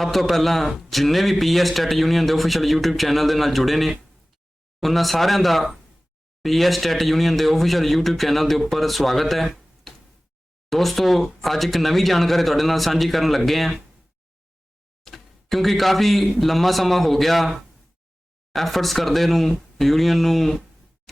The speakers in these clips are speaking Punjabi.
ਸਭ ਤੋਂ ਪਹਿਲਾਂ ਜਿੰਨੇ ਵੀ ਪੀਐਸ ਟੈਟ ਯੂਨੀਅਨ ਦੇ ਅਫੀਸ਼ੀਅਲ YouTube ਚੈਨਲ ਦੇ ਨਾਲ ਜੁੜੇ ਨੇ, ਉਹਨਾਂ ਸਾਰਿਆਂ ਦਾ ਪੀਐਸ ਟੈਟ ਯੂਨੀਅਨ ਦੇ ਅਫੀਸ਼ੀਅਲ YouTube ਚੈਨਲ ਦੇ ਉੱਪਰ ਸਵਾਗਤ ਹੈ। ਦੋਸਤੋ, ਅੱਜ ਇੱਕ ਨਵੀਂ ਜਾਣਕਾਰੀ ਤੁਹਾਡੇ ਨਾਲ ਸਾਂਝੀ ਕਰਨ ਲੱਗੇ ਹਾਂ। ਕਿਉਂਕਿ ਕਾਫੀ ਲੰਮਾ ਸਮਾਂ ਹੋ ਗਿਆ ਐਫਰਟਸ ਕਰਦੇ ਨੂੰ ਯੂਨੀਅਨ ਨੂੰ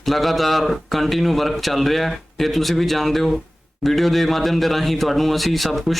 ਲਗਾਤਾਰ ਕੰਟੀਨਿਊ ਵਰਕ ਚੱਲ ਰਿਹਾ ਹੈ। ਇਹ ਤੁਸੀਂ ਵੀ ਜਾਣਦੇ ਹੋ ਵੀਡੀਓ ਦੇ ਮਾਧਿਅਮ ਦੇ ਰਾਹੀਂ ਤੁਹਾਨੂੰ ਅਸੀਂ ਸਭ ਕੁਝ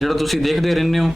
ਜਿਹੜਾ ਤੁਸੀਂ ਦੇਖਦੇ ਰਹਿੰਦੇ ਹੋ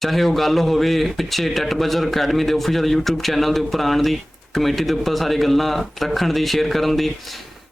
ਚਾਹੇ ਉਹ ਗੱਲ ਹੋਵੇ ਪਿੱਛੇ ਟੈਟ ਬਜ਼ਰ ਅਕੈਡਮੀ ਦੇ ਅਫੀਸ਼ੀਅਲ YouTube ਚੈਨਲ ਦੇ ਉੱਪਰ ਆਉਣ ਦੀ ਕਮੇਟੀ ਦੇ ਉੱਪਰ ਸਾਰੇ ਗੱਲਾਂ ਰੱਖਣ ਦੀ ਸ਼ੇਅਰ ਕਰਨ ਦੀ,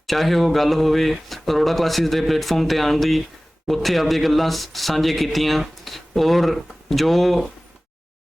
ਚਾਹੇ ਉਹ ਗੱਲ ਹੋਵੇ ਅਰੋੜਾ ਕਲਾਸਿਸ ਦੇ ਪਲੇਟਫਾਰਮ ਤੇ ਆਉਣ ਦੀ, ਉੱਥੇ ਆਪਣੀ ਗੱਲਾਂ ਸ- ਸਾਂਝੇ ਕੀਤੀਆਂ, ਔਰ ਜੋ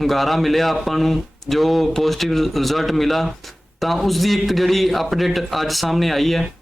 ਹੁੰਗਾਰਾ ਮਿਲਿਆ ਆਪਾਂ ਨੂੰ, ਜੋ ਪੋਜ਼ਿਟਿਵ ਰਿਜ਼ਲਟ ਮਿਲਾ, ਤਾਂ ਉਸ ਦੀ ਇੱਕ ਜਿਹੜੀ ਅਪਡੇਟ ਅੱਜ ਸਾਹਮਣੇ ਆਈ ਹੈ,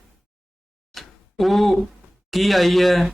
ਉਹ ਕੀ ਆਈ ਹੈ,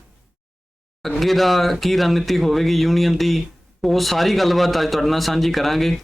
ਅੱਗੇ ਦਾ ਕੀ ਰਣਨੀਤੀ ਹੋਵੇਗੀ ਯੂਨੀਅਨ ਦੀ ਉਹ ਸਾਰੀ ਗੱਲਬਾਤ ਅੱਜ ਤੁਹਾਡੇ ਨਾਲ ਸਾਂਝੀ ਕਰਾਂਗੇ।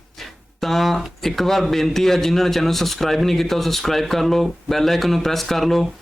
ਤਾਂ ਇੱਕ ਵਾਰ ਬੇਨਤੀ ਹੈ, ਜਿਨ੍ਹਾਂ ਨੇ ਚੈਨਲ ਸਬਸਕ੍ਰਾਈਬ ਨਹੀਂ ਕੀਤਾ, ਉਹ ਸਬਸਕ੍ਰਾਈਬ ਕਰ ਲਓ, ਬੈਲ ਆਈਕਨ ਨੂੰ ਪ੍ਰੈਸ ਕਰ ਲਓ,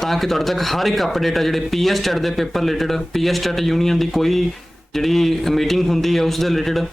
ਤਾਂ ਕਿ ਤੁਹਾਡੇ ਤੱਕ ਹਰ ਇੱਕ ਅਪਡੇਟ ਆ ਜਿਹੜੇ ਪੀਐਸ ਟੈਟ ਦੇ paper related, PS TET union ਦੀ ਕੋਈ ਜਿਹੜੀ ਮੀਟਿੰਗ ਹੁੰਦੀ ਹੈ, ਉਸ ਦੇ ਰਿਲੇਟਡ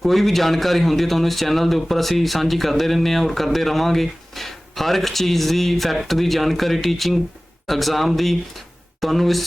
ਕੋਈ ਵੀ ਜਾਣਕਾਰੀ ਹੁੰਦੀ ਤੁਹਾਨੂੰ ਇਸ ਚੈਨਲ ਦੇ ਉੱਪਰ ਅਸੀਂ ਸਾਂਝੀ ਕਰਦੇ ਰਹਿੰਦੇ ਹਾਂ ਔਰ ਕਰਦੇ ਰਵਾਂਗੇ। ਹਰ ਇੱਕ ਚੀਜ਼ ਦੀ, ਫੈਕਟ ਦੀ ਜਾਣਕਾਰੀ, ਟੀਚਿੰਗ, ਐਗਜ਼ਾਮ ਦੀ ਤੁਹਾਨੂੰ ਇਸ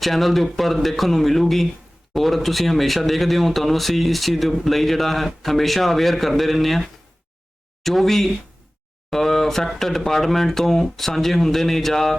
ਚੈਨਲ ਦੇ ਉੱਪਰ ਦੇਖਣ ਨੂੰ ਮਿਲੂਗੀ। ਔਰ ਤੁਸੀਂ ਹਮੇਸ਼ਾ ਦੇਖਦੇ ਹੋ, ਤੁਹਾਨੂੰ ਅਸੀਂ ਇਸ ਚੀਜ਼ ਦੇ ਲਈ ਜਿਹੜਾ ਹੈ, ਹਮੇਸ਼ਾ ਅਵੇਅਰ ਕਰਦੇ ਰਹਿੰਦੇ ਹਾਂ। ਜੋ ਵੀ ਫੈਕਟ ਡਿਪਾਰਟਮੈਂਟ ਤੋਂ ਸਾਂਝੇ ਹੁੰਦੇ ਨੇ ਜਾਂ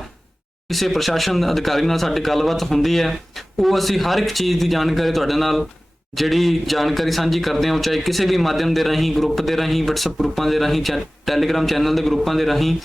ਕਿਸੇ ਪ੍ਰਸ਼ਾਸਨ ਅਧਿਕਾਰੀ ਨਾਲ ਸਾਡੀ ਗੱਲਬਾਤ ਹੁੰਦੀ ਹੈ, ਉਹ ਅਸੀਂ ਹਰ ਇੱਕ ਚੀਜ਼ ਦੀ ਜਾਣਕਾਰੀ ਤੁਹਾਡੇ ਨਾਲ ਜਿਹੜੀ ਜਾਣਕਾਰੀ ਸਾਂਝੀ ਕਰਦੇ ਹਾਂ ਚਾਹੇ ਕਿਸੇ ਵੀ ਮਾਧਿਅਮ ਦੇ ਰਾਹੀਂ ਗਰੁੱਪ ਦੇ ਰਾਹੀਂ, WhatsApp ਗਰੁੱਪਾਂ ਦੇ ਰਾਹੀਂ ਟੈਲੀਗ੍ਰਾਮ ਚੈਨਲ ਦੇ ਗਰੁੱਪਾਂ ਦੇ ਰਾਹੀਂ,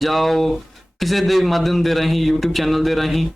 ਜਾਂ ਉਹ ਕਿਸੇ ਦੇ ਮਾਧਿਅਮ ਦੇ ਰਾਹੀਂ, YouTube ਚੈਨਲ ਦੇ ਰਾਹੀਂ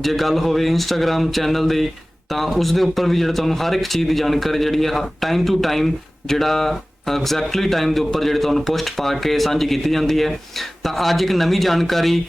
ਜੇ ਗੱਲ ਹੋਵੇ Instagram ਚੈਨਲ ਦੀ, ਤਾਂ ਉਸ ਦੇ ਉੱਪਰ ਵੀ ਜਿਹੜਾ ਤੁਹਾਨੂੰ ਹਰ ਇੱਕ ਚੀਜ਼ ਦੀ ਜਾਣਕਾਰੀ ਜਿਹੜੀ ਆ ਟਾਈਮ ਟੂ ਟਾਈਮ ਜਿਹੜਾ ਐਗਜ਼ੈਕਟਲੀ ਟਾਈਮ ਦੇ ਉੱਪਰ ਜਿਹੜੇ ਤੁਹਾਨੂੰ ਪੋਸਟ ਪਾ ਕੇ ਸਾਂਝੀ ਕੀਤੀ ਜਾਂਦੀ ਹੈ। ਤਾਂ ਅੱਜ ਇੱਕ ਨਵੀਂ ਜਾਣਕਾਰੀ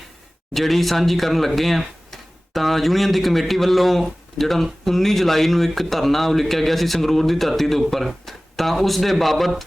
ਜਿਹੜੀ ਸਾਂਝੀ ਕਰਨ ਲੱਗੇ ਆ, ਤਾਂ ਯੂਨੀਅਨ ਦੀ ਕਮੇਟੀ ਵੱਲੋਂ ਜਿਹੜਾ 19 ਜੁਲਾਈ ਨੂੰ ਇੱਕ ਧਰਨਾ ਉਲੀਕਿਆ ਗਿਆ ਸੀ ਸੰਗਰੂਰ ਦੀ ਧਰਤੀ ਦੇ ਉੱਪਰ। ਤਾਂ ਉਸ ਦੇ ਬਾਬਤ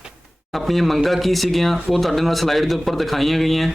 ਆਪਣੀਆਂ ਮੰਗਾਂ ਕੀ ਸੀਗੀਆਂ, ਉਹ ਤੁਹਾਡੇ ਨਾਲ ਸਲਾਈਡ ਦੇ ਉੱਪਰ ਦਿਖਾਈਆਂ ਗਈਆਂ।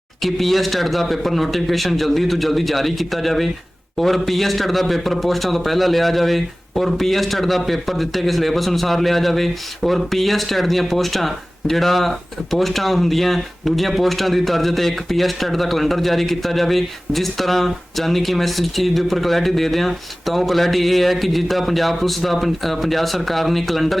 ਕਿ ਪੀਐਸ ਟੈਟ ਦਾ ਪੇਪਰ ਨੋਟੀਫਿਕੇਸ਼ਨ ਜਲਦੀ ਤੋਂ ਜਲਦੀ ਜਾਰੀ ਕੀਤਾ ਜਾਵੇ ਔਰ ਪੀਐਸ ਟੈਟ ਦਾ ਪੇਪਰ ਪੋਸਟਾਂ ਤੋਂ ਪਹਿਲਾਂ ਲਿਆ ਜਾਵੇ ਔਰ ਪੀਐਸ ਟੈਟ ਦਾ ਪੇਪਰ ਦਿੱਤੇ ਗਏ ਸਿਲੇਬਸ ਅਨੁਸਾਰ ਲਿਆ ਜਾਵੇ ਔਰ ਪੀਐਸ ਟੈਟ ਦੀਆਂ ਪੋਸਟਾਂ, ਜਿਹੜਾ ਪੋਸਟਾਂ ਹੁੰਦੀਆਂ, ਦੂਜੀਆਂ ਪੋਸਟਾਂ ਦੀ ਤਰਜ਼ ਤੇ ਇੱਕ ਪੀਐਸ ਟੈਟ ਦਾ ਕੈਲੰਡਰ ਜਾਰੀ ਕੀਤਾ ਜਾਵੇ, ਜਿਸ ਤਰ੍ਹਾਂ ਜਾਨੀ ਕਿ ਮੈਂ ਇਸ ਚੀਜ਼ ਦੇ ਉੱਪਰ ਕਲੈਰਿਟੀ ਦੇ ਦਿਆਂ, ਤਾਂ ਉਹ ਕਲੈਰਿਟੀ ਇਹ ਹੈ ਕਿ ਜਿੱਦਾਂ ਪੰਜਾਬ ਪੁਲਿਸ ਦਾ, ਪੰਜਾਬ ਸਰਕਾਰ ਨੇ ਕੈਲੰਡਰ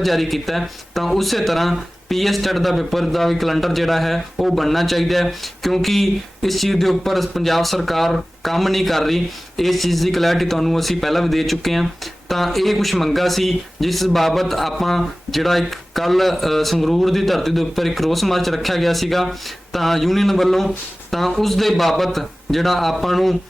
ਜਾਰੀ ਕੀਤਾ, ਤਾਂ ਉਸੇ ਤਰ੍ਹਾਂ ਪੀਐਸ ਟੈਟ ਦਾ ਪੇਪਰ ਦਾ ਵੀ ਕੈਲੰਡਰ ਜਿਹੜਾ ਹੈ, ਉਹ ਬਣਨਾ ਚਾਹੀਦਾ ਹੈ, ਕਿਉਂਕਿ ਇਸ ਚੀਜ਼ ਦੇ ਉੱਪਰ ਪੰਜਾਬ ਸਰਕਾਰ ਕੰਮ ਨਹੀਂ ਕਰ ਰਹੀ। ਇਸ ਚੀਜ਼ ਦੀ ਕਲੈਰਿਟੀ ਤੁਹਾਨੂੰ ਅਸੀਂ ਪਹਿਲਾਂ ਵੀ ਦੇ ਚੁੱਕੇ ਹਾਂ। ਤਾਂ ਇਹ ਕੁਝ ਮੰਗਾ ਸੀ, ਜਿਸ ਬਾਬਤ ਆਪਾਂ ਜਿਹੜਾ ਇੱਕ ਕੱਲ ਸੰਗਰੂਰ ਦੀ ਧਰਤੀ ਦੇ ਉੱਪਰ ਇੱਕ ਰੋਸ ਮਾਰਚ ਰੱਖਿਆ ਗਿਆ ਸੀਗਾ, ਤਾਂ ਯੂਨੀਅਨ ਵੱਲੋਂ, ਤਾਂ ਉਸ ਦੇ ਬਾਬਤ ਜਿਹੜਾ ਆਪਾਂ ਨੂੰ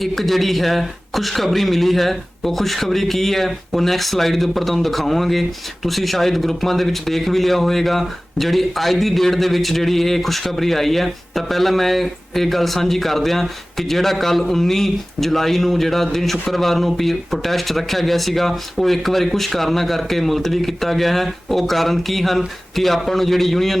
ਇੱਕ ਜਿਹੜੀ ਹੈ, ਖੁਸ਼ਖਬਰੀ ਮਿਲੀ ਹੈ ਉਹ ਖੁਸ਼ਖਬਰੀ ਕੀ ਹੈ? ਉਹ ਨੈਕਸਟ ਸਲਾਈਡ ਦੇ ਉੱਪਰ ਤੁਹਾਨੂੰ ਦਿਖਾਵਾਂਗੇ। ਤੁਸੀਂ ਸ਼ਾਇਦ ਗਰੁੱਪਾਂ ਦੇ ਵਿੱਚ ਦੇਖ ਵੀ ਲਿਆ ਹੋਵੇਗਾ। ਜਿਹੜੀ ਅੱਜ ਦੀ ਡੇਟ ਦੇ ਵਿੱਚ ਜਿਹੜੀ ਇਹ ਖੁਸ਼ਖਬਰੀ ਆਈ ਹੈ, ਤਾਂ ਪਹਿਲਾਂ ਮੈਂ ਇਹ ਗੱਲ ਸਾਂਝੀ ਕਰ ਦਿਆਂ ਕਿ ਜਿਹੜਾ ਕੱਲ 19 ਜੁਲਾਈ ਨੂੰ ਜਿਹੜਾ ਦਿਨ ਸ਼ੁੱਕਰਵਾਰ ਨੂੰ ਪ੍ਰੋਟੈਸਟ ਰੱਖਿਆ ਗਿਆ ਸੀਗਾ, ਉਹ ਇੱਕ ਵਾਰੀ ਕੁਝ ਕਾਰਨਾਂ ਕਰਕੇ ਮੁਲਤਵੀ ਕੀਤਾ ਗਿਆ ਹੈ। ਉਹ ਕਾਰਨ ਕੀ ਹਨ? ਕਿ ਆਪਾਂ ਨੂੰ ਜਿਹੜੀ ਯੂਨੀਅਨ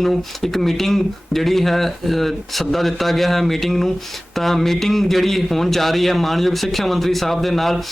ਨੂੰ ਇੱਕ ਮੀਟਿੰਗ ਜਿਹੜੀ ਹੈ ਸੱਦਾ ਦਿੱਤਾ ਗਿਆ ਹੈ ਮੀਟਿੰਗ ਨੂੰ। ਤਾਂ ਮੀਟਿੰਗ ਜਿਹੜੀ ਹੋਣ ਜਾ ਰਹੀ ਹੈ, ਮਾਨਯੋਗ ਸਿੱਖਿਆ ਮੰਤਰੀ ਸਾਹਿਬ ਦੇ ਨਾਲ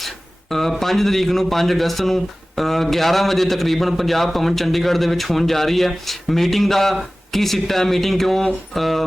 5 ਤਰੀਕ ਨੂੰ 5 ਅਗਸਤ ਨੂੰ ਅਹ, 11 ਵਜੇ ਤਕਰੀਬਨ ਪੰਜਾਬ ਭਵਨ ਚੰਡੀਗੜ੍ਹ ਦੇ ਵਿੱਚ ਹੋਣ ਜਾ ਰਹੀ ਹੈ। ਮੀਟਿੰਗ ਦਾ ਕੀ ਸਿੱਟਾ ਮੀਟਿੰਗ ਕਿਉਂ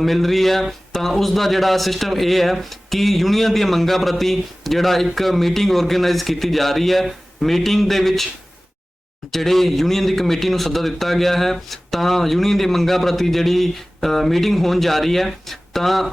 ਮਿਲ ਰਹੀ ਹੈ? ਤਾਂ ਉਸ ਦਾ ਜਿਹੜਾ ਸਿਸਟਮ ਇਹ ਹੈ ਕਿ ਯੂਨੀਅਨ ਦੀਆਂ ਮੰਗਾਂ ਪ੍ਰਤੀ ਜਿਹੜਾ ਇੱਕ ਮੀਟਿੰਗ ਆਰਗੇਨਾਈਜ਼ ਕੀਤੀ ਜਾ ਰਹੀ ਹੈ। ਮੀਟਿੰਗ ਦੇ ਵਿੱਚ ਜਿਹੜੇ ਯੂਨੀਅਨ ਦੀ ਕਮੇਟੀ ਨੂੰ ਸੱਦਾ ਦਿੱਤਾ ਗਿਆ ਹੈ ਤਾਂ ਯੂਨੀਅਨ ਦੀ ਮੰਗਾਂ ਪ੍ਰਤੀ ਜਿਹੜੀ ਮੀਟਿੰਗ ਹੋਣ ਜਾ ਰਹੀ ਹੈ ਤਾਂ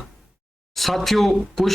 ਸਾਥੀਓ ਕੁਝ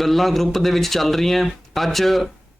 ਗੱਲਾਂ ਗਰੁੱਪ ਦੇ ਵਿੱਚ ਚੱਲ ਰਹੀਆਂ। ਅੱਜ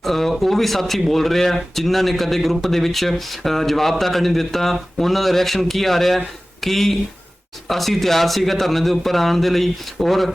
ਉਹ ਵੀ ਸਾਥੀ ਬੋਲ ਰਹੇ ਆ, ਜਿਨ੍ਹਾਂ ਨੇ ਕਦੇ ਗਰੁੱਪ ਦੇ ਵਿੱਚ ਜਵਾਬ ਤੱਕ ਨਹੀਂ ਦਿੱਤਾ। ਉਹਨਾਂ ਦਾ ਰਿਐਕਸ਼ਨ ਕੀ ਆ ਰਿਹਾ? ਕਿ ਅਸੀਂ ਤਿਆਰ ਸੀਗੇ ਧਰਨੇ ਦੇ ਉੱਪਰ ਆਉਣ ਦੇ ਲਈ? ਔਰ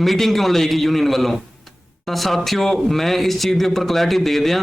ਮੀਟਿੰਗ ਕਿਉਂ ਲਈ ਗਈ ਯੂਨੀਅਨ ਵੱਲੋਂ? ਤਾਂ ਸਾਥੀਓ, ਮੈਂ ਇਸ ਚੀਜ਼ ਦੇ ਉੱਪਰ ਕਲੈਰਿਟੀ ਦੇ ਦਿਆਂ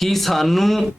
ਕਿ ਸਾਨੂੰ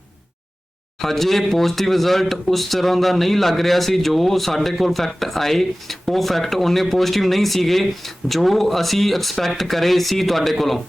ਹਜੇ ਪੋਜ਼ਿਟਿਵ ਰਿਜ਼ਲਟ ਉਸ ਤਰ੍ਹਾਂ ਦਾ ਨਹੀਂ ਲੱਗ ਰਿਹਾ ਸੀ ਜੋ ਸਾਡੇ ਕੋਲ ਫੈਕਟ ਆਏ। ਉਹ ਫੈਕਟ ਉਹਨੇ ਪੋਜ਼ਿਟਿਵ ਨਹੀਂ ਸੀਗੇ ਜੋ ਅਸੀਂ ਐਕਸਪੈਕਟ ਕਰੇ ਸੀ ਤੁਹਾਡੇ ਕੋਲੋਂ।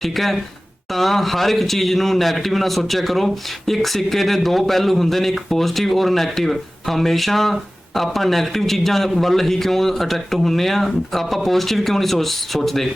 ਠੀਕ ਹੈ? ਤਾਂ ਹਰ ਇੱਕ ਚੀਜ਼ ਨੂੰ 네ਗੇਟਿਵ ਨਾ ਸੋਚਿਆ ਕਰੋ। ਇੱਕ ਸਿੱਕੇ ਦੇ ਦੋ ਪਹਿਲੂ ਹੁੰਦੇ ਨੇ, ਇੱਕ ਪੋਜ਼ਿਟਿਵ ਔਰ 네ਗੇਟਿਵ ਹਮੇਸ਼ਾ ਆਪਾਂ 네ਗੇਟਿਵ ਚੀਜ਼ਾਂ ਵੱਲ ਹੀ ਕਿਉਂ ਅਟਰੈਕਟ ਹੁੰਨੇ ਆ? ਆਪਾਂ ਪੋਜ਼ਿਟਿਵ ਕਿਉਂ ਨਹੀਂ ਸੋਚਦੇ?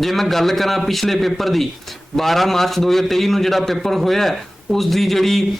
ਜੇ ਮੈਂ ਗੱਲ ਕਰਾਂ ਪਿਛਲੇ ਪੇਪਰ ਦੀ 12 ਮਾਰਚ 2023 ਨੂੰ ਜਿਹੜਾ ਪੇਪਰ ਹੋਇਆ, ਉਸ ਦੀ ਜਿਹੜੀ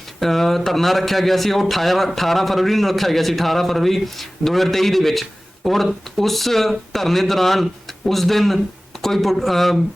ਧਰਨਾ ਰੱਖਿਆ ਗਿਆ ਸੀ, ਉਹ 18 18 ਫਰਵਰੀ ਨੂੰ ਰੱਖਿਆ ਗਿਆ ਸੀ 18 ਫਰਵਰੀ 2023 ਦੇ ਵਿੱਚ। ਔਰ ਉਸ ਧਰਨੇ ਦੌਰਾਨ ਉਸ ਦਿਨ ਕੋਈ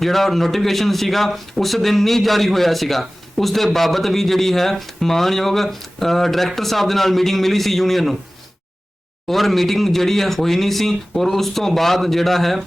ਜਿਹੜਾ ਨੋਟੀਫਿਕੇਸ਼ਨ ਸੀਗਾ, ਉਸ ਦਿਨ ਨਹੀਂ ਜਾਰੀ ਹੋਇਆ ਸੀਗਾ। ਉਸ ਦੇ ਬਾਬਤ ਵੀ ਜਿਹੜੀ ਹੈ ਮਾਨਯੋਗ ਡਾਇਰੈਕਟਰ ਸਾਹਿਬ ਦੇ ਨਾਲ ਮੀਟਿੰਗ ਮਿਲੀ ਸੀ ਯੂਨੀਅਨ ਨੂੰ। ਔਰ ਮੀਟਿੰਗ ਜਿਹੜੀ ਹੈ ਹੋਈ ਨਹੀਂ ਸੀ, ਔਰ ਉਸ ਤੋਂ ਬਾਅਦ ਜਿਹੜਾ ਹੈ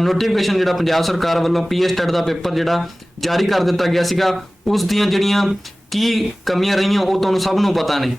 ਨੋਟੀਫਿਕੇਸ਼ਨ ਜਿਹੜਾ ਪੰਜਾਬ ਸਰਕਾਰ ਵੱਲੋਂ ਪੀਐਸ ਟੈਟ ਦਾ ਪੇਪਰ ਜਿਹੜਾ ਜਾਰੀ ਕਰ ਦਿੱਤਾ ਗਿਆ ਸੀਗਾ, ਉਸ ਦੀਆਂ ਜਿਹੜੀਆਂ ਕੀ ਕਮੀਆਂ ਰਹੀਆਂ ਉਹ ਤੁਹਾਨੂੰ ਸਭ ਨੂੰ ਪਤਾ ਨੇ।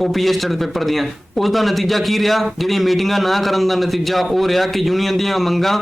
ਉਹ ਪੀਐਸ ਟੈਟ ਪੇਪਰ ਦੀਆਂ। ਉਸ ਦਾ ਨਤੀਜਾ ਕੀ ਰਿਹਾ? ਜਿਹੜੀਆਂ ਮੀਟਿੰਗਾਂ ਨਾ ਕਰਨ ਦਾ ਨਤੀਜਾ ਉਹ ਰਿਹਾ ਕਿ ਯੂਨੀਅਨ ਦੀਆਂ ਮੰਗਾਂ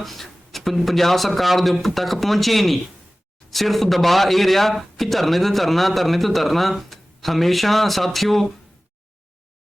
ਪੰਜਾਬ ਸਰਕਾਰ ਦੇ ਉੱਪ- ਤੱਕ ਪਹੁੰਚੇ ਹੀ ਨਹੀਂ। ਸਿਰਫ ਦਬਾਅ ਇਹ ਰਿਹਾ ਕਿ ਧਰਨੇ ਤੇ ਧਰਨਾ, ਧਰਨੇ ਤੇ ਧਰਨਾ, ਹਮੇਸ਼ਾ ਸਾਥੀਓ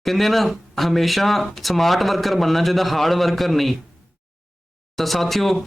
ਕਹਿੰਦੇ ਨਾ, ਹਮੇਸ਼ਾ ਸਮਾਰਟ ਵਰਕਰ ਬਣਨਾ ਚਾਹੀਦਾ, ਹਾਰਡ ਵਰਕਰ ਨਹੀਂ। ਤਾਂ ਸਾਥੀਓ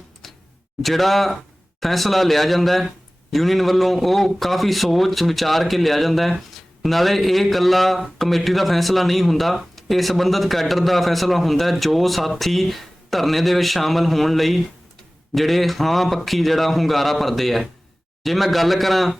ਜਿਹੜਾ ਫੈਸਲਾ ਲਿਆ ਜਾਂਦਾ ਹੈ, ਯੂਨੀਅਨ ਵੱਲੋਂ ਉਹ ਕਾਫੀ ਸੋਚ ਵਿਚਾਰ ਕੇ ਲਿਆ ਜਾਂਦਾ ਹੈ। ਨਾਲੇ ਇਹ ਇਕੱਲਾ ਕਮੇਟੀ ਦਾ ਫੈਸਲਾ ਨਹੀਂ ਹੁੰਦਾ, ਇਹ ਸੰਬੰਧਿਤ ਕੈਡਰ ਦਾ ਫੈਸਲਾ ਹੁੰਦਾ ਜੋ ਸਾਥੀ ਧਰਨੇ ਦੇ ਵਿੱਚ ਸ਼ਾਮਲ ਹੋਣ ਲਈ ਜਿਹੜੇ ਹਾਂ ਪੱਖੀ ਜਿਹੜਾ ਹੁੰਗਾਰਾ ਭਰਦੇ ਆ। ਜੇ ਮੈਂ ਗੱਲ ਕਰਾਂ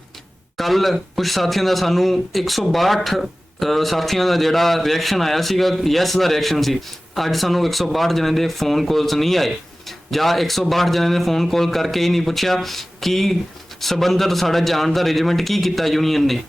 ਕੱਲ ਕੁਝ ਸਾਥੀਆਂ ਦਾ ਸਾਨੂੰ 162 ਅਹ, ਸਾਥੀਆਂ ਦਾ ਜਿਹੜਾ ਰਿਐਕਸ਼ਨ ਆਇਆ ਸੀਗਾ ਯੈਸ ਦਾ ਰਿਐਕਸ਼ਨ ਸੀ। ਅੱਜ ਸਾਨੂੰ 162 ਜਣੇ ਦੇ ਫੋਨ ਕਾਲਸ ਨਹੀਂ ਆਏ। ਜਾਂ 162 ਜਣੇ ਨੇ ਫੋਨ ਕਾਲ ਕਰਕੇ ਹੀ ਨਹੀਂ ਪੁੱਛਿਆ ਕਿ ਸਬੰਧਤ ਸਾਡਾ ਜਾਣ ਦਾ ਅਰੇਂਜਮੈਂਟ ਕੀ ਕੀਤਾ ਯੂਨੀਅਨ ਨੇ।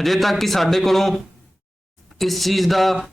ਹਜੇ ਤੱਕ ਕਿ ਸਾਡੇ ਕੋਲੋਂ ਇਸ ਚੀਜ਼ ਦਾ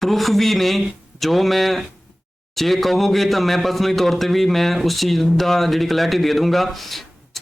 ਪ੍ਰੂਫ ਵੀ ਨੇ ਜੋ ਮੈਂ ਜੇ ਕਹੋਗੇ ਤਾਂ ਮੈਂ ਪਰਸਨਲੀ ਤੌਰ ਤੇ ਵੀ ਮੈਂ ਉਸ ਚੀਜ਼ ਦਾ ਜਿਹੜੀ ਕਲੈਰਿਟੀ ਦੇ ਦੂੰਗਾ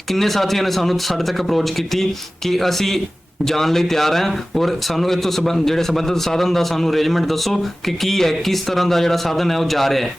ਕਿੰਨੇ ਸਾਥੀਆਂ ਨੇ ਸਾਨੂੰ ਸਾਡੇ ਤੱਕ ਅਪਰੋਚ ਕੀਤੀ ਕਿ ਅਸੀਂ ਜਾਣ ਲਈ ਤਿਆਰ ਹਾਂ ਔਰ ਸਾਨੂੰ ਇਹ ਤੋਂ ਸੰਬੰਧ ਜਿਹੜੇ ਸੰਬੰਧਿਤ ਸਾਧਨ ਦਾ ਸਾਨੂੰ ਅਰੇਂਜਮੈਂਟ ਦੱਸੋ ਕਿ ਕੀ ਹੈ, ਕਿਸ ਤਰ੍ਹਾਂ ਦਾ ਜਿਹੜਾ ਸਾਧਨ ਹੈ ਉਹ ਜਾ ਰਿਹਾ ਹੈ।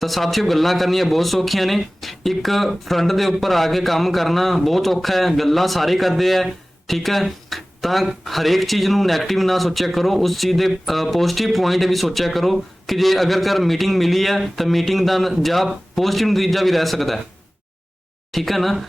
ਤਾਂ ਸਾਥੀਓ ਗੱਲਾਂ ਕਰਨੀਆਂ ਬਹੁਤ ਸੌਖੀਆਂ ਨੇ। ਇੱਕ ਫਰੰਟ ਦੇ ਉੱਪਰ ਆ ਕੇ ਕੰਮ ਕਰਨਾ ਬਹੁਤ ਔਖਾ ਹੈ, ਗੱਲਾਂ ਸਾਰੇ ਕਰਦੇ ਆ ਠੀਕ ਹੈ। ਤਾਂ ਹਰੇਕ ਚੀਜ਼ ਨੂੰ 네ਗੇਟਿਵ ਨਾ ਸੋਚਿਆ ਕਰੋ, ਉਸ ਚੀਜ਼ ਦੇ ਪੋਜ਼ਿਟਿਵ ਪੁਆਇੰਟ ਵੀ ਸੋਚਿਆ ਕਰੋ। ਕਿ ਜੇ ਅਗਰ ਕਰ ਮੀਟਿੰਗ ਮਿਲੀ ਹੈ, ਤਾਂ ਮੀਟਿੰਗ ਦਾ ਜਾਂ ਪੋਜ਼ਿਟਿਵ ਨਤੀਜਾ ਵੀ ਰਹਿ ਸਕਦਾ ਹੈ। ਠੀਕ ਹੈ ਨਾ?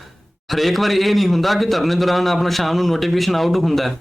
ਹਰੇਕ ਵਾਰੀ ਇਹ ਨਹੀਂ ਹੁੰਦਾ ਕਿ ਧਰਨੇ ਦੌਰਾਨ ਆਪਣਾ ਸ਼ਾਮ ਨੂੰ ਨੋਟੀਫਿਕੇਸ਼ਨ ਆਊਟ ਹੁੰਦਾ ਹੈ।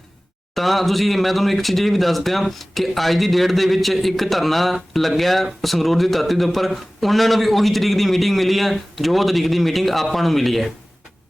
ਤਾਂ ਤੁਸੀਂ, ਮੈਂ ਤੁਹਾਨੂੰ ਇੱਕ ਚੀਜ਼ ਇਹ ਵੀ ਦੱਸ ਦਿਆਂ ਕਿ ਅੱਜ ਦੀ ਡੇਟ ਦੇ ਵਿੱਚ ਇੱਕ ਧਰਨਾ ਲੱਗਿਆ ਸੰਗਰੂਰ ਦੀ ਧਰਤੀ ਦੇ ਉੱਪਰ। ਉਹਨਾਂ ਨੂੰ ਵੀ ਉਹੀ ਤਰੀਕ ਦੀ ਮੀਟਿੰਗ ਮਿਲੀ ਹੈ, ਜੋ ਤਰੀਕ ਦੀ ਮੀਟਿੰਗ ਆਪਾਂ ਨੂੰ ਮਿਲੀ ਹੈ।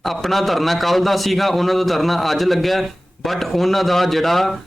ਆਪਣਾ ਧਰਨਾ ਕੱਲ ਦਾ ਸੀਗਾ, ਉਹਨਾਂ ਦਾ ਧਰਨਾ ਅੱਜ ਲੱਗਿਆ ਬਟ ਉਹਨਾਂ ਦਾ ਜਿਹੜਾ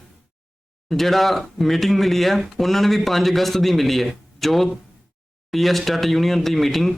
ਜਿਹੜਾ ਮੀਟਿੰਗ ਮਿਲੀ ਹੈ, ਉਹਨਾਂ ਨੇ ਵੀ 5 ਅਗਸਤ ਦੀ ਮਿਲੀ ਹੈ, ਜੋ ਪੀਐਸ ਟੱਟ ਯੂਨੀਅਨ ਦੀ ਮੀਟਿੰਗ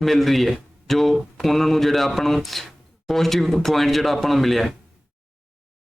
ਮਿਲ ਰਹੀ ਹੈ, ਜੋ ਉਹਨਾਂ ਨੂੰ ਜਿਹੜਾ ਆਪਾਂ ਨੂੰ ਪੋਜ਼ਿਟਿਵ ਪੁਆਇੰਟ ਜਿਹੜਾ ਆਪਾਂ ਨੂੰ ਮਿਲਿਆ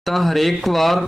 ਤਾਂ ਹਰੇਕ ਵਾਰ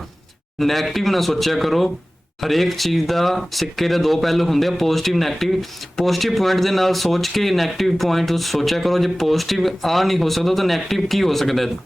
ਨੈਗੇਟਿਵ ਨਾ ਸੋਚਿਆ ਕਰੋ, ਹਰੇਕ ਚੀਜ਼ ਦਾ ਸਿੱਕੇ ਦੇ ਦੋ ਪਹਿਲੂ ਹੁੰਦੇ ਆ ਪੋਜ਼ਿਟਿਵ ਨੈਗੇਟਿਵ ਪੋਜ਼ਿਟਿਵ ਪੁਆਇੰਟ ਦੇ ਨਾਲ ਸੋਚ ਕੇ ਨੈਗੇਟਿਵ ਪੁਆਇੰਟ ਉਸ ਸੋਚਿਆ ਕਰੋ, ਜੇ ਪੋਜ਼ਿਟਿਵ ਆ ਨਹੀਂ ਹੋ ਸਕਦਾ, ਤਾਂ ਨੈਗੇਟਿਵ ਕੀ ਹੋ ਸਕਦਾ ਹੈ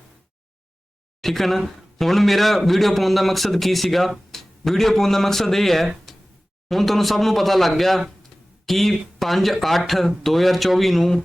ਠੀਕ ਹੈ ਨਾ? ਹੁਣ ਮੇਰਾ ਵੀਡੀਓ ਪਾਉਣ ਦਾ ਮਕਸਦ ਕੀ ਸੀਗਾ? ਵੀਡੀਓ ਪਾਉਣ ਦਾ ਮਕਸਦ ਇਹ ਹੈ, ਹੁਣ ਤੁਹਾਨੂੰ ਸਭ ਨੂੰ ਪਤਾ ਲੱਗ ਗਿਆ ਕਿ 5/8/2024 ਨੂੰ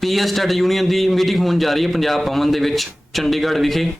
ਪੀਐਸ ਟੈਟ ਯੂਨੀਅਨ ਦੀ ਮੀਟਿੰਗ ਹੋਣ ਜਾ ਰਹੀ ਹੈ ਪੰਜਾਬ ਭਵਨ ਦੇ ਵਿੱਚ, ਚੰਡੀਗੜ੍ਹ ਵਿਖੇ।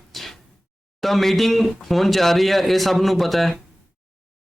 ਤਾਂ ਮੀਟਿੰਗ ਹੋਣ ਜਾ ਰਹੀ ਹੈ, ਇਹ ਸਭ ਨੂੰ ਪਤਾ ਹੈ।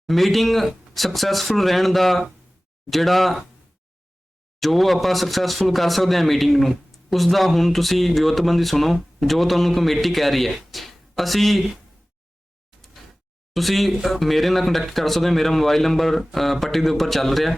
ਮੀਟਿੰਗ ਸਕਸੈਸਫੁਲ ਰਹਿਣ ਦਾ ਜਿਹੜਾ ਜੋ ਆਪਾਂ ਸਕਸੈਸਫੁਲ ਕਰ ਸਕਦੇ ਹਾਂ ਮੀਟਿੰਗ ਨੂੰ ਉਸ ਦਾ ਹੁਣ ਤੁਸੀਂ ਵਿਉਤਬੰਦੀ ਸੁਣੋ, ਜੋ ਤੁਹਾਨੂੰ ਕਮੇਟੀ ਕਹਿ ਰਹੀ ਹੈ। ਅਸੀਂ ਤੁਸੀਂ ਮੇਰੇ ਨਾਲ ਕੰਟੈਕਟ ਕਰ ਸਕਦੇ ਹੋ, ਮੇਰਾ ਮੋਬਾਈਲ ਨੰਬਰ ਪੱਟੀ ਦੇ ਉੱਪਰ ਚੱਲ ਰਿਹਾ।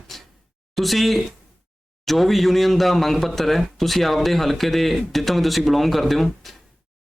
ਤੁਸੀਂ ਜੋ ਵੀ ਯੂਨੀਅਨ ਦਾ ਮੰਗ ਪੱਤਰ ਹੈ, ਤੁਸੀਂ ਆਪਦੇ ਹਲਕੇ ਦੇ, ਜਿੱਥੋਂ ਵੀ ਤੁਸੀਂ ਬਿਲੋਂਗ ਕਰਦੇ ਹੋ,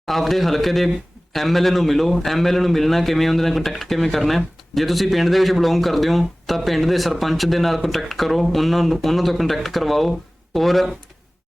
ਆਪਦੇ ਹਲਕੇ ਦੇ ਐਮਐਲਏ ਨੂੰ ਮਿਲੋ। ਐਮਐਲਏ ਨੂੰ ਮਿਲਣਾ ਕਿਵੇਂ, ਉਹਦੇ ਨਾਲ ਕੰਟੈਕਟ ਕਿਵੇਂ ਕਰਨਾ ਹੈ? ਜੇ ਤੁਸੀਂ ਪਿੰਡ ਦੇ ਵਿੱਚ ਬਿਲੋਂਗ ਕਰਦੇ ਹੋ, ਤਾਂ ਪਿੰਡ ਦੇ ਸਰਪੰਚ ਦੇ ਨਾਲ ਕੰਟੈਕਟ ਕਰੋ, ਉਹਨਾਂ ਨੂੰ, ਉਹਨਾਂ ਤੋਂ ਕੰਟੈਕਟ ਕਰਵਾਓ। ਔਰ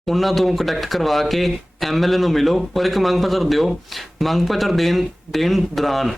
ਉਹਨਾਂ ਤੋਂ ਕੰਟੈਕਟ ਕਰਵਾ ਕੇ ਐਮਐਲਏ ਨੂੰ ਮਿਲੋ ਔਰ ਇੱਕ ਮੰਗ ਪੱਤਰ ਦਿਓ। ਮੰਗ ਪੱਤਰ ਦੇਣ ਦੇਣ ਦੌਰਾਨ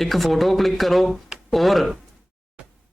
ਇੱਕ ਫੋਟੋ ਕਲਿੱਕ ਕਰੋ ਔਰ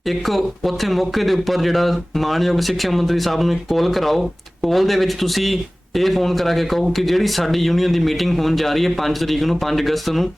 ਇੱਕ ਉੱਥੇ ਮੌਕੇ ਦੇ ਉੱਪਰ ਜਿਹੜਾ ਮਾਨਯੋਗ ਸਿੱਖਿਆ ਮੰਤਰੀ ਸਾਹਿਬ ਨੂੰ ਇੱਕ ਕਾਲ ਕਰਾਓ। ਕਾਲ ਦੇ ਵਿੱਚ ਤੁਸੀਂ ਇਹ ਫੋਨ ਕਰਾ ਕੇ ਕਹੋ ਕਿ ਜਿਹੜੀ ਸਾਡੀ ਯੂਨੀਅਨ ਦੀ ਮੀਟਿੰਗ ਹੋਣ ਜਾ ਰਹੀ ਹੈ 5 ਤਰੀਕ ਨੂੰ 5 ਅਗਸਤ ਨੂੰ,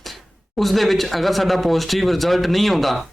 ਉਸ ਦੇ ਵਿੱਚ ਅਗਰ ਸਾਡਾ ਪੋਜ਼ਿਟਿਵ ਰਿਜ਼ਲਟ ਨਹੀਂ ਆਉਂਦਾ,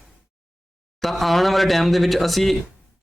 ਤਾਂ ਆਉਣ ਵਾਲੇ ਟਾਈਮ ਦੇ ਵਿੱਚ ਅਸੀਂ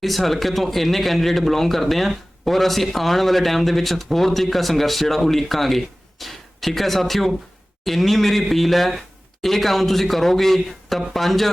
ਇਸ ਹਲਕੇ ਤੋਂ ਇੰਨੇ ਕੈਂਡੀਡੇਟ ਬਿਲੋਂਗ ਕਰਦੇ ਹਾਂ ਔਰ ਅਸੀਂ ਆਉਣ ਵਾਲੇ ਟਾਈਮ ਦੇ ਵਿੱਚ ਹੋਰ ਤਰੀਕਾ ਸੰਘਰਸ਼ ਜਿਹੜਾ ਉਲੀਕਾਂਗੇ। ਠੀਕ ਹੈ ਸਾਥੀਓ, ਇੰਨੀ ਮੇਰੀ ਅਪੀਲ ਹੈ, ਇਹ ਕੰਮ ਤੁਸੀਂ ਕਰੋਗੇ ਤਾਂ 5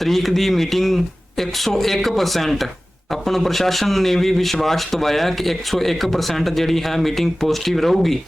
ਤਰੀਕ ਦੀ ਮੀਟਿੰਗ 101% ਆਪਾਂ ਨੂੰ ਪ੍ਰਸ਼ਾਸਨ ਨੇ ਵੀ ਵਿਸ਼ਵਾਸ ਦਵਾਇਆ ਕਿ 101% ਜਿਹੜੀ ਹੈ ਮੀਟਿੰਗ ਪੋਜ਼ਿਟਿਵ ਰਹੂਗੀ।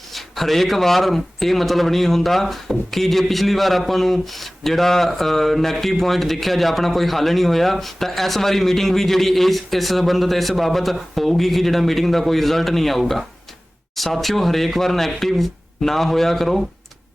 ਹਰੇਕ ਵਾਰ ਇਹ ਮਤਲਬ ਨਹੀਂ ਹੁੰਦਾ ਕਿ ਜੇ ਪਿਛਲੀ ਵਾਰ ਆਪਾਂ ਨੂੰ ਜਿਹੜਾ 네ਗੇਟਿਵ ਪੁਆਇੰਟ ਦੇਖਿਆ ਜਾਂ ਆਪਣਾ ਕੋਈ ਹੱਲ ਨਹੀਂ ਹੋਇਆ, ਤਾਂ ਇਸ ਵਾਰੀ ਮੀਟਿੰਗ ਵੀ ਜਿਹੜੀ ਇਸ ਇਸ ਸੰਬੰਧਤ ਇਸ ਬਾਬਤ ਹੋਊਗੀ ਕਿ ਜਿਹੜਾ ਮੀਟਿੰਗ ਦਾ ਕੋਈ ਰਿਜ਼ਲਟ ਨਹੀਂ ਆਊਗਾ। ਸਾਥੀਓ, ਹਰੇਕ ਵਾਰ 네ਗੇਟਿਵ ਨਾ ਹੋਇਆ ਕਰੋ,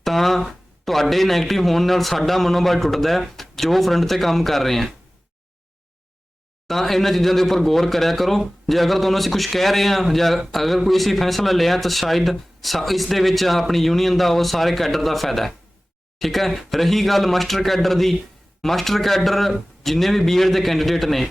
ਤਾਂ ਤੁਹਾਡੇ 네ਗੇਟਿਵ ਹੋਣ ਨਾਲ ਸਾਡਾ ਮਨੋਬਲ ਟੁੱਟਦਾ ਹੈ, ਜੋ ਫਰੰਟ ਤੇ ਕੰਮ ਕਰ ਰਹੇ ਆ ਤਾਂ ਇਹਨਾਂ ਚੀਜ਼ਾਂ ਦੇ ਉੱਪਰ ਗੌਰ ਕਰਿਆ ਕਰੋ। ਜੇ ਅਗਰ ਤੁਹਾਨੂੰ ਅਸੀਂ ਕੁਝ ਕਹਿ ਰਹੇ ਹਾਂ, ਜਾਂ ਅਗਰ ਕੋਈ ਅਸੀਂ ਫੈਸਲਾ ਲਿਆ, ਤਾਂ ਸ਼ਾਇਦ ਸਾ- ਇਸ ਦੇ ਵਿੱਚ ਆਪਣੀ ਯੂਨੀਅਨ ਦਾ ਉਹ ਸਾਰੇ ਕੈਡਰ ਦਾ ਫਾਇਦਾ ਹੈ। ਠੀਕ ਹੈ? ਰਹੀ ਗੱਲ ਮਾਸਟਰ ਕੈਡਰ ਦੀ। ਮਾਸਟਰ ਕੈਡਰ ਜਿੰਨੇ ਵੀ ਬੀਐਡ ਦੇ ਕੈਂਡੀਡੇਟ ਨੇ,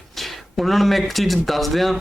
ਉਹਨਾਂ ਨੂੰ ਮੈਂ ਇੱਕ ਚੀਜ਼ ਦੱਸ ਦਿਆਂ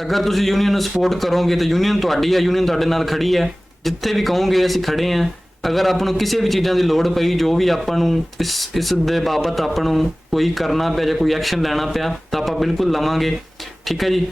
ਅਗਰ ਤੁਸੀਂ ਯੂਨੀਅਨ ਨੂੰ ਸਪੋਰਟ ਕਰੋਗੇ, ਤਾਂ ਯੂਨੀਅਨ ਤੁਹਾਡੀ ਹੈ ਯੂਨੀਅਨ ਤੁਹਾਡੇ ਨਾਲ ਖੜੀ ਹੈ। ਜਿੱਥੇ ਵੀ ਕਹੋਗੇ ਅਸੀਂ ਖੜੇ ਹਾਂ। ਅਗਰ ਆਪਾਂ ਨੂੰ ਕਿਸੇ ਵੀ ਚੀਜ਼ਾਂ ਦੀ ਲੋੜ ਪਈ, ਜੋ ਵੀ ਆਪਾਂ ਨੂੰ ਇਸ ਇਸ ਦੇ ਬਾਬਤ ਆਪਾਂ ਨੂੰ ਕੋਈ ਕਰਨਾ ਪਿਆ ਜਾਂ ਕੋਈ ਐਕਸ਼ਨ ਲੈਣਾ ਪਿਆ, ਤਾਂ ਆਪਾਂ ਬਿਲਕੁਲ ਲਵਾਂਗੇ। ਠੀਕ ਹੈ ਜੀ?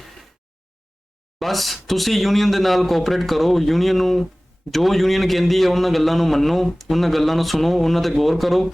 ਬਸ ਤੁਸੀਂ ਯੂਨੀਅਨ ਦੇ ਨਾਲ ਕੋਆਪਰੇਟ ਕਰੋ। ਯੂਨੀਅਨ ਨੂੰ, ਜੋ ਯੂਨੀਅਨ ਕਹਿੰਦੀ ਹੈ, ਉਹਨਾਂ ਗੱਲਾਂ ਨੂੰ ਮੰਨੋ, ਉਹਨਾਂ ਗੱਲਾਂ ਨੂੰ ਸੁਣੋ, ਉਹਨਾਂ ਤੇ ਗੌਰ ਕਰੋ।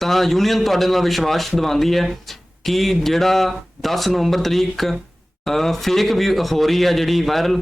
ਤਾਂ ਯੂਨੀਅਨ ਤੁਹਾਡੇ ਨਾਲ ਵਿਸ਼ਵਾਸ ਦਿਵਾਉਂਦੀ ਹੈ ਕਿ ਜਿਹੜਾ 10 ਨਵੰਬਰ ਤਰੀਕ ਫੇਕ ਵੀ ਹੋ ਰਹੀ ਹੈ, ਜਿਹੜੀ ਵਾਇਰਲ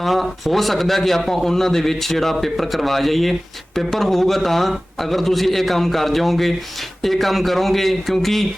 ਤਾਂ ਹੋ ਸਕਦਾ ਕਿ ਆਪਾਂ ਉਹਨਾਂ ਦੇ ਵਿੱਚ ਜਿਹੜਾ ਪੇਪਰ ਕਰਵਾ ਜਾਈਏ। ਪੇਪਰ ਹੋਊਗਾ ਤਾਂ ਅਗਰ ਤੁਸੀਂ ਇਹ ਕੰਮ ਕਰ ਜਾਓਗੇ, ਇਹ ਕੰਮ ਕਰੋਗੇ ਕਿਉਂਕਿ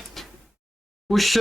ਕੁਝ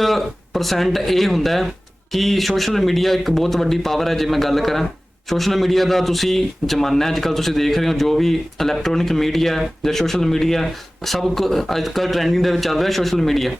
ਪਰਸੈਂਟ ਇਹ ਹੁੰਦਾ ਹੈ ਕਿ ਸੋਸ਼ਲ ਮੀਡੀਆ ਇੱਕ ਬਹੁਤ ਵੱਡੀ ਪਾਵਰ ਹੈ ਜੇ ਮੈਂ ਗੱਲ ਕਰਾਂ। ਸੋਸ਼ਲ ਮੀਡੀਆ ਦਾ ਤੁਸੀਂ ਜ਼ਮਾਨਾ ਅੱਜ ਅੱਜਕੱਲ ਤੁਸੀਂ ਦੇਖ ਰਹੇ ਹੋ ਜੋ ਵੀ ਇਲੈਕਟ੍ਰੋਨਿਕ ਮੀਡੀਆ ਜਾਂ ਸੋਸ਼ਲ ਮੀਡੀਆ ਸਭ ਕੁ- ਅੱਜਕੱਲ ਟ੍ਰੈਂਡਿੰਗ ਦੇ ਵਿੱਚ ਚੱਲ ਰਿਹਾ ਸੋਸ਼ਲ ਮੀਡੀਆ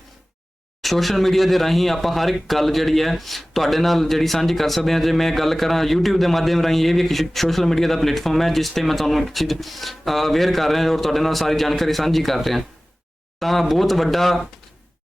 ਸੋਸ਼ਲ ਮੀਡੀਆ ਦੇ ਰਾਹੀਂ ਆਪਾਂ ਹਰ ਇੱਕ ਗੱਲ ਜਿਹੜੀ ਹੈ ਤੁਹਾਡੇ ਨਾਲ ਜਿਹੜੀ ਸਾਂਝੀ ਕਰ ਸਕਦੇ ਹਾਂ। ਜੇ ਮੈਂ ਗੱਲ ਕਰਾਂ YouTube ਦੇ ਮਾਧਿਅਮ ਰਾਹੀਂ, ਇਹ ਵੀ ਇੱਕ ਸੋਸ਼ਲ ਮੀਡੀਆ ਦਾ ਪਲੇਟਫਾਰਮ ਹੈ, ਜਿਸ ਤੇ ਮੈਂ ਤੁਹਾਨੂੰ ਇੱਕ ਚੀਜ਼ ਅਵੇਅਰ ਕਰ ਰਿਹਾ ਔਰ ਤੁਹਾਡੇ ਨਾਲ ਸਾਰੀ ਜਾਣਕਾਰੀ ਸਾਂਝੀ ਕਰ ਰਿਹਾ। ਤਾਂ ਬਹੁਤ ਵੱਡਾ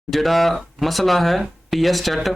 ਜਿਹੜਾ ਮਸਲਾ ਹੈ ਪੀਐਸ ਚੈਟ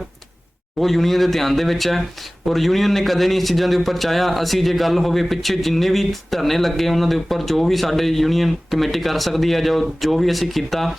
ਉਹ ਯੂਨੀਅਨ ਦੇ ਧਿਆਨ ਦੇ ਵਿੱਚ ਹੈ ਔਰ ਯੂਨੀਅਨ ਨੇ ਕਦੇ ਨਹੀਂ ਇਸ ਚੀਜ਼ਾਂ ਦੇ ਉੱਪਰ ਚਾਹਿਆ। ਅਸੀਂ ਜੇ ਗੱਲ ਹੋਵੇ ਪਿੱਛੇ ਜਿੰਨੇ ਵੀ ਧਰਨੇ ਲੱਗੇ ਉਹਨਾਂ ਦੇ ਉੱਪਰ, ਜੋ ਵੀ ਸਾਡੇ ਯੂਨੀਅਨ ਕਮੇਟੀ ਕਰ ਸਕਦੀ ਹੈ ਜੋ ਜੋ ਵੀ ਅਸੀਂ ਕੀਤਾ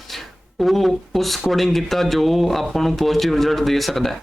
ਉਹ ਉਸ ਕੋਡਿੰਗ ਕੀਤਾ ਜੋ ਆਪਾਂ ਨੂੰ ਪੋਜ਼ਿਟਿਵ ਰਿਜ਼ਲਟ ਦੇ ਸਕਦਾ ਹੈ।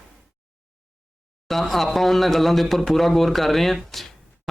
ਤਾਂ ਆਪਾਂ ਉਹਨਾਂ ਗੱਲਾਂ ਦੇ ਉੱਪਰ ਪੂਰਾ ਗੌਰ ਕਰ ਰਹੇ ਹਾਂ।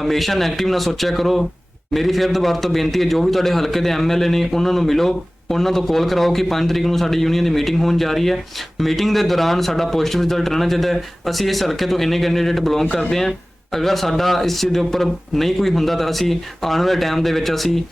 ਹਮੇਸ਼ਾ 네ਗੇਟਿਵ ਨਾ ਸੋਚਿਆ ਕਰੋ। ਮੇਰੀ ਫਿਰ ਦੁਬਾਰਾ ਤੋਂ ਬੇਨਤੀ ਹੈ, ਜੋ ਵੀ ਤੁਹਾਡੇ ਹਲਕੇ ਦੇ ਐਮਐਲਏ ਨੇ, ਉਹਨਾਂ ਨੂੰ ਮਿਲੋ। ਉਹਨਾਂ ਤੋਂ ਕਾਲ ਕਰਾਓ ਕਿ 5 ਤਰੀਕ ਨੂੰ ਸਾਡੀ ਯੂਨੀਅਨ ਦੀ ਮੀਟਿੰਗ ਹੋਣ ਜਾ ਰਹੀ ਹੈ। ਮੀਟਿੰਗ ਦੇ ਦੌਰਾਨ ਸਾਡਾ ਪੋਜ਼ਿਟਿਵ ਰਿਜ਼ਲਟ ਰਹਿਣਾ ਚਾਹੀਦਾ ਹੈ। ਅਸੀਂ ਇਸ ਹਲਕੇ ਤੋਂ ਇੰਨੇ ਕੈਂਡੀਡੇਟ ਬਿਲੋਂਗ ਕਰਦੇ ਹਾਂ। ਅਗਰ ਸਾਡਾ ਇਸ ਚੀਜ਼ ਦੇ ਉੱਪਰ ਨਹੀਂ ਕੋਈ ਹੁੰਦਾ ਤਾਂ ਅਸੀਂ ਆਉਣ ਵਾਲੇ ਟਾਈਮ ਦੇ ਵਿੱਚ ਅਸੀਂ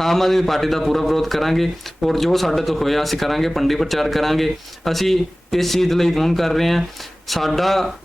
ਆਮ ਆਦਮੀ ਪਾਰਟੀ ਦਾ ਪੂਰਾ ਵਿਰੋਧ ਕਰਾਂਗੇ ਔਰ ਜੋ ਸਾਡੇ ਤੋਂ ਹੋਇਆ ਅਸੀਂ ਕਰਾਂਗੇ ਪੰਡੀ ਪ੍ਰਚਾਰ ਕਰਾਂਗੇ। ਅਸੀਂ ਇਸ ਚੀਜ਼ ਲਈ ਫੋਨ ਕਰ ਰਹੇ ਹਾਂ। ਸਾਡਾ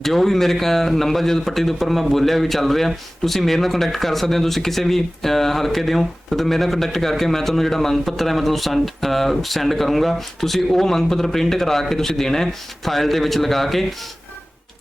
ਜੋ ਵੀ ਮੇਰੇ ਨੰਬਰ ਜਦੋਂ ਪੱਟੀ ਦੇ ਉੱਪਰ ਮੈਂ ਬੋਲਿਆ ਵੀ ਚੱਲ ਰਿਹਾ ਤੁਸੀਂ ਮੇਰੇ ਨਾਲ ਕੰਟੈਕਟ ਕਰ ਸਕਦੇ ਹੋ ਤੁਸੀਂ ਕਿਸੇ ਵੀ ਅਹ, ਹਲਕੇ ਦੇ ਹੋ ਤਾਂ ਮੇਰੇ ਨਾਲ ਕੰਟੈਕਟ ਕਰਕੇ ਮੈਂ ਤੁਹਾਨੂੰ ਜਿਹੜਾ ਮੰਗ ਪੱਤਰ ਹੈ ਮੈਂ ਤੁਹਾਨੂੰ ਸੈਂਡ ਕਰੂੰਗਾ। ਤੁਸੀਂ ਉਹ ਮੰਗ ਪੱਤਰ ਪ੍ਰਿੰਟ ਕਰਾ ਕੇ ਤੁਸੀਂ ਦੇਣਾ ਹੈ ਫਾਈਲ ਦੇ ਵਿੱਚ ਲਗਾ ਕੇ।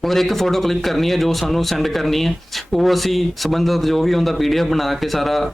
ਔਰ ਇੱਕ ਫੋਟੋ ਕਲਿੱਕ ਕਰਨੀ ਹੈ, ਜੋ ਸਾਨੂੰ ਸੈਂਡ ਕਰਨੀ ਹੈ, ਉਹ ਅਸੀਂ ਸੰਬੰਧਿਤ ਜੋ ਵੀ ਹੁੰਦਾ ਪੀਡੀਐਫ ਬਣਾ ਕੇ ਸਾਰਾ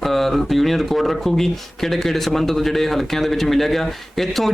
ਯੂਨੀਅਨ ਰਿਕਾਰਡ ਰੱਖੂਗੀ, ਕਿਹੜੇ ਕਿਹੜੇ ਸੰਬੰਧਿਤ ਜਿਹੜੇ ਹਲਕਿਆਂ ਦੇ ਵਿੱਚ ਮਿਲਿਆ ਗਿਆ, ਇੱਥੋਂ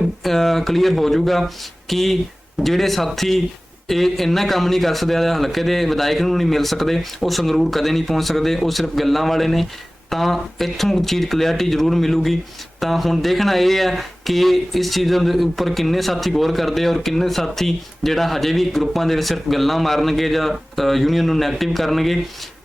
ਕਲੀਅਰ ਹੋ ਜਾਊਗਾ ਕਿ ਜਿਹੜੇ ਸਾਥੀ ਇਹ ਇੰਨਾ ਕੰਮ ਨਹੀਂ ਕਰ ਸਕਦੇ, ਹਲਕੇ ਦੇ ਵਿਧਾਇਕ ਨੂੰ ਨਹੀਂ ਮਿਲ ਸਕਦੇ, ਉਹ ਸੰਗਰੂਰ ਕਦੇ ਨਹੀਂ ਪਹੁੰਚ ਸਕਦੇ, ਉਹ ਸਿਰਫ ਗੱਲਾਂ ਵਾਲੇ ਨੇ ਤਾਂ ਇੱਥੋਂ ਚੀਜ਼ ਕਲੈਰਿਟੀ ਜ਼ਰੂਰ ਮਿਲੂਗੀ। ਤਾਂ ਹੁਣ ਦੇਖਣਾ ਇਹ ਹੈ ਕਿ ਇਸ ਚੀਜ਼ ਦੇ ਉੱਪਰ ਕਿੰਨੇ ਸਾਥੀ ਗੌਰ ਕਰਦੇ ਔਰ ਕਿੰਨੇ ਸਾਥੀ ਜਿਹੜਾ ਹਜੇ ਵੀ ਗਰੁੱਪਾਂ ਦੇ ਵਿੱਚ ਸਿਰਫ ਗੱਲਾਂ ਮਾਰਨਗੇ ਜਾਂ ਯੂਨੀਅਨ ਨੂੰ ਨੈਗੇਟਿਵ ਕਰਨਗੇ,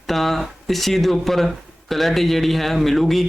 ਤਾਂ ਇਸ ਚੀਜ਼ ਦੇ ਉੱਪਰ ਕਲੈਰਿਟੀ ਜਿਹੜੀ ਹੈ ਮਿਲੂਗੀ।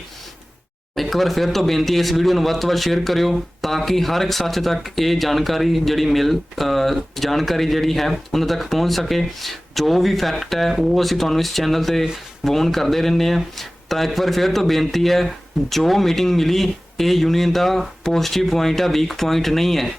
ਇੱਕ ਵਾਰ ਫਿਰ ਤੋਂ ਬੇਨਤੀ ਹੈ, ਇਸ ਵੀਡੀਓ ਨੂੰ ਵੱਧ ਤੋਂ ਵੱਧ ਸ਼ੇਅਰ ਕਰਿਓ ਤਾਂ ਕਿ ਹਰ ਇੱਕ ਸਾਥੀ ਤੱਕ ਇਹ ਜਾਣਕਾਰੀ ਜਿਹੜੀ ਮਿਲ ਅਹ ਜਾਣਕਾਰੀ ਜਿਹੜੀ ਹੈ ਉਹਨਾਂ ਤੱਕ ਪਹੁੰਚ ਸਕੇ। ਜੋ ਵੀ ਫੈਕਟ ਹੈ, ਉਹ ਅਸੀਂ ਤੁਹਾਨੂੰ ਇਸ ਚੈਨਲ ਤੇ ਵੋਨ ਕਰਦੇ ਰਹਿੰਦੇ ਆ ਤਾਂ ਇੱਕ ਵਾਰ ਫਿਰ ਤੋਂ ਬੇਨਤੀ ਹੈ, ਜੋ ਮੀਟਿੰਗ ਮਿਲੀ, ਇਹ ਯੂਨੀਅਨ ਦਾ ਪੋਜ਼ਿਟਿਵ ਪੁਆਇੰਟ ਆ ਵੀਕ ਪੁਆਇੰਟ ਨਹੀਂ ਹੈ।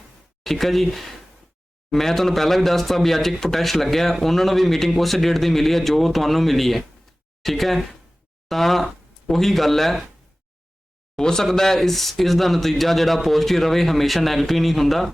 ਠੀਕ ਹੈ ਜੀ? ਮੈਂ ਤੁਹਾਨੂੰ ਪਹਿਲਾਂ ਵੀ ਦੱਸਤਾ ਵੀ ਅੱਜ ਇੱਕ ਪ੍ਰੋਟੈਸਟ ਲੱਗਿਆ, ਉਹਨਾਂ ਨੂੰ ਵੀ ਮੀਟਿੰਗ ਉਸ ਡੇਟ ਦੀ ਮਿਲੀ ਹੈ, ਜੋ ਤੁਹਾਨੂੰ ਮਿਲੀ ਹੈ। ਠੀਕ ਹੈ? ਤਾਂ ਉਹੀ ਗੱਲ ਹੈ। ਹੋ ਸਕਦਾ ਹੈ ਇਸ ਇਸ ਦਾ ਨਤੀਜਾ ਜਿਹੜਾ ਪੋਜ਼ਿਟਿਵ ਰਵੇ, ਹਮੇਸ਼ਾ 네ਗੇਟਿਵ ਨਹੀਂ ਹੁੰਦਾ।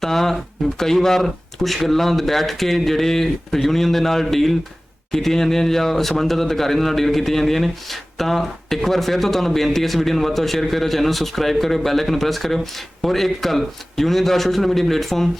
ਤਾਂ ਕਈ ਵਾਰ ਕੁਝ ਗੱਲਾਂ ਬੈਠ ਕੇ ਜਿਹੜੇ ਯੂਨੀਅਨ ਦੇ ਨਾਲ ਡੀਲ ਕੀਤੀਆਂ ਜਾਂਦੀਆਂ ਨੇ ਜਾਂ ਸੰਬੰਧਿਤ ਅਧਿਕਾਰੀਆਂ ਦੇ ਨਾਲ ਡੀਲ ਕੀਤੀਆਂ ਜਾਂਦੀਆਂ ਨੇ, ਤਾਂ ਇੱਕ ਵਾਰ ਫਿਰ ਤੋਂ ਤੁਹਾਨੂੰ ਬੇਨਤੀ ਹੈ ਇਸ ਵੀਡੀਓ ਨੂੰ ਵੱਧ ਤੋਂ ਸ਼ੇਅਰ ਕਰਿਓ ਚੈਨਲ ਨੂੰ ਸਬਸਕ੍ਰਾਈਬ ਕਰਿਓ ਬੈਲ ਆਈਕਨ ਪ੍ਰੈਸ ਕਰਿਓ। ਔਰ ਇੱਕ ਗੱਲ ਯੂਨੀਅਨ ਦਾ ਸੋਸ਼ਲ ਮੀਡੀਆ ਪਲੇਟਫਾਰਮ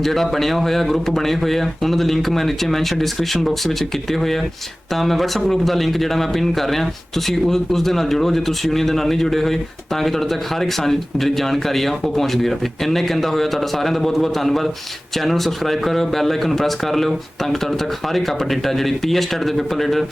ਜਿਹੜਾ ਬਣਿਆ ਹੋਇਆ ਗਰੁੱਪ ਬਣੇ ਹੋਏ ਆ, ਉਹਨਾਂ ਦੇ ਲਿੰਕ ਮੈਂ ਨੀਚੇ ਮੈਂਸ਼ਨ ਡਿਸਕ੍ਰਿਪਸ਼ਨ ਬਾਕਸ ਵਿੱਚ ਕੀਤੇ ਹੋਏ ਆ। ਤਾਂ ਮੈਂ WhatsApp ਗਰੁੱਪ ਦਾ ਲਿੰਕ ਜਿਹੜਾ ਮੈਂ ਪਿਨ ਕਰ ਰਿਹਾ, ਤੁਸੀਂ ਉਸ ਦੇ ਨਾਲ ਜੁੜੋ, ਜੇ ਤੁਸੀਂ ਯੂਨੀਅਨ ਦੇ ਨਾਲ ਨਹੀਂ ਜੁੜੇ ਹੋਏ, ਤਾਂ ਕਿ ਤੁਹਾਡੇ ਤੱਕ ਹਰ ਇੱਕ ਸਾਂਝ ਜਿਹੜੀ ਜਾਣਕਾਰੀ ਆ, ਉਹ ਪਹੁੰਚਦੀ ਰਹੇ। ਇੰਨੇ ਕਹਿੰਦਾ ਹੋਇਆ ਤੁਹਾਡਾ ਸਾਰਿਆਂ ਦਾ ਬਹੁਤ ਬਹੁਤ ਧੰਨਵਾਦ। ਚੈਨਲ ਨੂੰ ਸਬਸਕ੍ਰਾਈਬ ਕਰੋ ਬੈਲ ਆਈਕਨ ਪ੍ਰੈਸ ਕਰ ਲਿਓ, ਤਾਂ ਕਿ ਤੁਹਾਡੇ ਤੱਕ ਹਰ ਇੱਕ ਅਪਡੇਟ ਆ, ਜਿਹੜੀ ਪੀਐਸ ਟੈਟ ਦੇ ਪੇਪਰ ਰਿਲੇਟਡ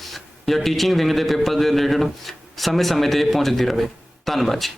ਜਾਂ ਟੀਚਿੰਗ ਵਿੰਗ ਦੇ ਪੇਪਰ ਦੇ ਰਿਲੇਟਡ ਸਮੇਂ-ਸਮੇਂ ਤੇ ਪਹੁੰਚਦੀ ਰਹੇ। ਧੰਨਵਾਦ ਜੀ।